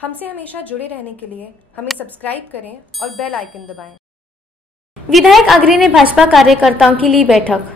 हमसे हमेशा जुड़े रहने के लिए हमें सब्सक्राइब करें और बेल आइकन दबाएँ। विधायक आगरे ने भाजपा कार्यकर्ताओं की ली बैठक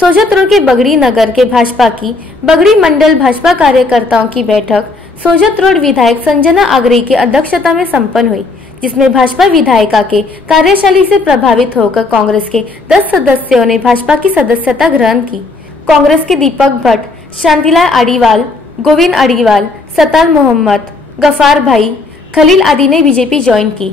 सोजत रोड के बगड़ी नगर के भाजपा की बगड़ी मंडल भाजपा कार्यकर्ताओं की बैठक सोजत रोड विधायक संजना आगरे की अध्यक्षता में संपन्न हुई, जिसमें भाजपा विधायिका के कार्यशैली से प्रभावित होकर कांग्रेस के 10 सदस्यों ने भाजपा की सदस्यता ग्रहण की कांग्रेस के दीपक भट्ट, शांतिलाल अडीवाल, गोविंद अडीवाल, सताल मोहम्मद गफार भाई खलील आदि ने बीजेपी ज्वाइन की।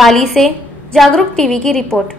पाली से जागरूक टीवी की रिपोर्ट।